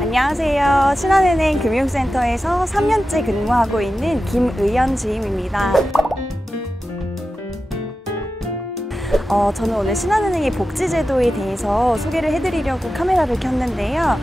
안녕하세요. 신한은행 금융센터에서 3년째 근무하고 있는 김의연 주임입니다. 어, 저는 오늘 신한은행의 복지제도에 대해서 소개를 해드리려고 카메라를 켰는데요.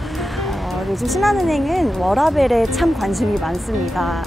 어, 요즘 신한은행은 워라벨에 참 관심이 많습니다.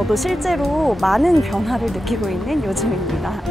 저도 실제로 많은 변화를 느끼고 있는 요즘입니다.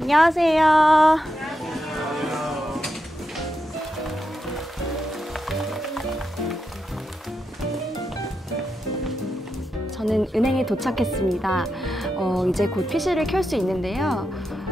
안녕하세요. 저는 은행에 도착했습니다. 어, 이제 곧 PC를 켤 수 있는데요.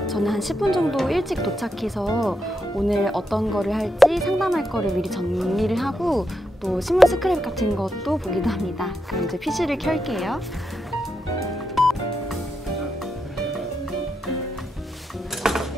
저는 한 10분 정도 일찍 도착해서 오늘 어떤 거를 할지 상담할 거를 미리 정리를 하고 또 신문 스크랩 같은 것도 보기도 합니다. 그럼 이제 PC를 켤게요.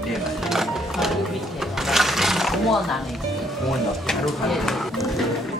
네, 맞아요. 요 밑에 공원 안에 공원 옆 바로 가면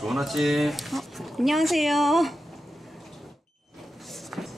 좋은 아침. 안녕하세요.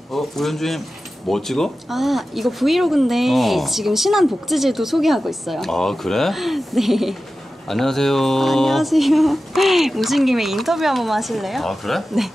어, 우현주임 뭐 찍어? 아, 이거 브이로그인데 어. 지금 신한 복지제도 소개하고 있어요. 아, 그래? 네. 안녕하세요. 안녕하세요. 오신 김에 인터뷰 한 번만 하실래요? 아, 그래? 네.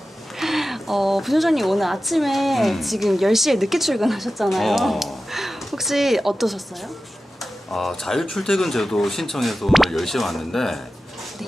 어, 부소장님 오늘 아침에 음. 지금 10시에 늦게 출근하셨잖아요. 어. 혹시 어떠셨어요? 아, 자율 출퇴근 제도 신청해서 오늘 10시에 왔는데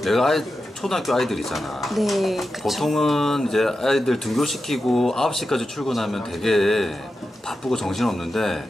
내가 아이, 초등학교 아이들이잖아. 네, 그쵸. 보통은 이제 아이들 등교시키고 9시까지 출근하면 되게 바쁘고 정신없는데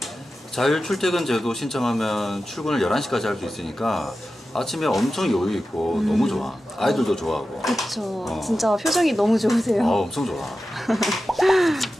자율 출퇴근 제도 신청하면 출근을 11시까지 할 수 있으니까 아침에 엄청 여유 있고 너무 좋아. 아이들도 좋아하고. 그쵸. 어. 진짜 표정이 너무 좋으세요. 아, 엄청 좋아.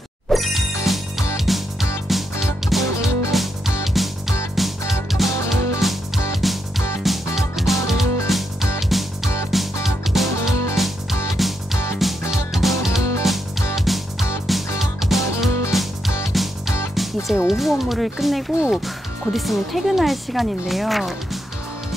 이제 오후 업무를 끝내고 곧 있으면 퇴근할 시간인데요.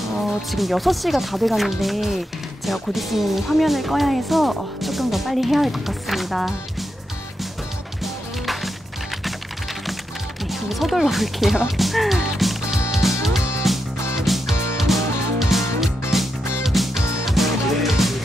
어, 지금 6시가 다 돼가는데 제가 곧 있으면 화면을 꺼야 해서 어, 조금 더 빨리 해야 할 것 같습니다. 네, 한번 서둘러 볼게요.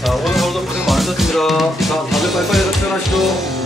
자, 오늘 하루도 고생 많으셨습니다. 자, 다들 빨리빨리 퇴근하시죠.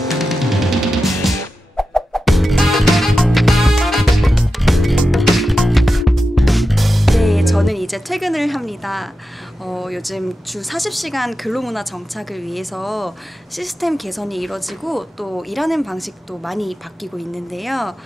저는 이제 퇴근을 합니다. 어, 요즘 주 40시간 근로문화 정착을 위해서 시스템 개선이 이뤄지고 또 일하는 방식도 많이 바뀌고 있는데요.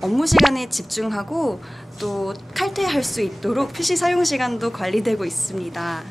업무 시간에 집중하고 또 칼퇴할 수 있도록 PC 사용 시간도 관리되고 있습니다.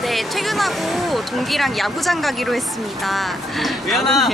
네, 퇴근하고 동기랑 야구장 가기로 했습니다. 우연아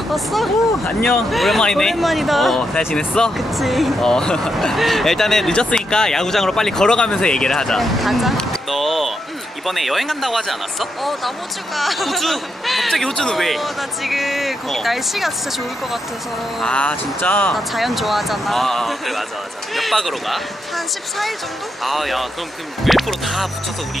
왔어? 안녕 오랜만이네 오랜만이다. 어, 잘 지냈어? 그치. 어 일단은 늦었으니까 야구장으로 빨리 걸어가면서 얘기를 하자 가자. 너 이번에 여행 간다고 하지 않았어? 어, 나 호주가. 호주? 갑자기 호주는 왜? 어, 나 지금 거기 어. 날씨가 진짜 좋을 것 같아서. 아나 진짜? 자연 좋아하잖아. 아 그래 맞아 맞아 몇 박으로 가? 한 14일 정도? 아 야 그럼 그 웰프로 다 붙여서 우리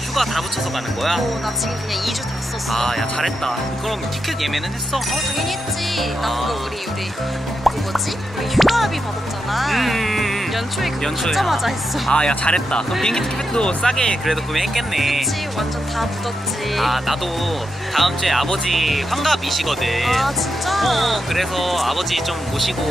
휴가 다 붙여서 가는 거야? 어, 나 지금 그냥 2주 다 썼어. 아 야 잘했다 그럼 티켓 예매는 했어? 어, 당연히 했지. 나 아. 그거 우리, 우리, 그 뭐지? 우리 휴가비 받았잖아. 음 연초에 그거 연초에. 받자마자 했어. 아 야 잘했다 그럼 비행기 티켓도 싸게 그래도 구매했겠네 그치, 완전 다 묻었지. 아 나도 다음 주에 아버지 환갑 이시거든 아, 진짜? 어, 그래서 아버지 좀 모시고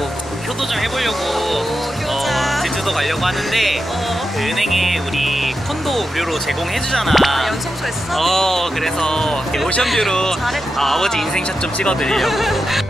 효도 좀 해보려고 오, 효자. 어, 제주도 가려고 하는데 어. 그 은행에 우리 콘도 무료로 제공해주잖아 아, 연성소 했어? 어 그래서 오션뷰로 잘했다. 아, 아버지 인생샷 좀 찍어드리려고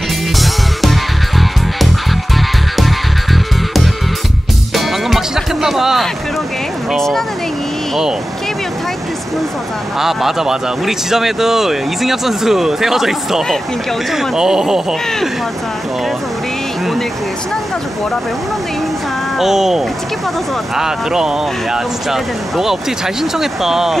방금 막 시작했나봐 그러게. 우리 어. 신한은행이 어. KBO 타이틀 스폰서잖아. 아 맞아 맞아 우리 지점에도 이승엽 선수 세워져 있어 인기 엄청 많지? 어. 맞아. 어. 그래서 우리 오늘 그 신한가족 워라벨 홈런데이 행사 오. 그 티켓 받아서 왔다. 아 그럼. 야 너무 진짜 기대된다. 너가 어떻게 잘 신청했다. 어,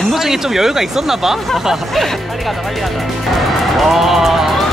업무 중에 좀 여유가 있었나 봐. 빨리 가자 빨리 가자. 와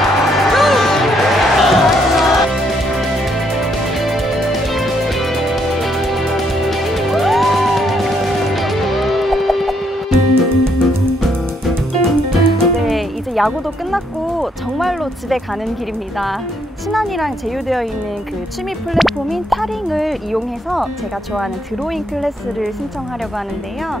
야구도 끝났고 정말로 집에 가는 길입니다. 신한이랑 제휴되어 있는 그 취미 플랫폼인 탈잉을 이용해서 제가 좋아하는 드로잉 클래스를 신청하려고 하는데요.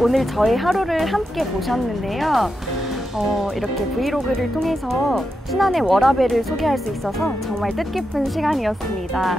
오늘 저의 하루를 함께 보셨는데요. 어, 이렇게 브이로그를 통해서 신한의 워라밸을 소개할 수 있어서 정말 뜻깊은 시간이었습니다.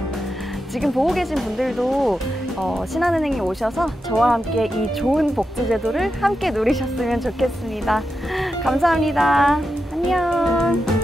지금 보고 계신 분들도 어, 신한은행에 오셔서 저와 함께 이 좋은 복지 제도를 함께 누리셨으면 좋겠습니다. 감사합니다. 안녕.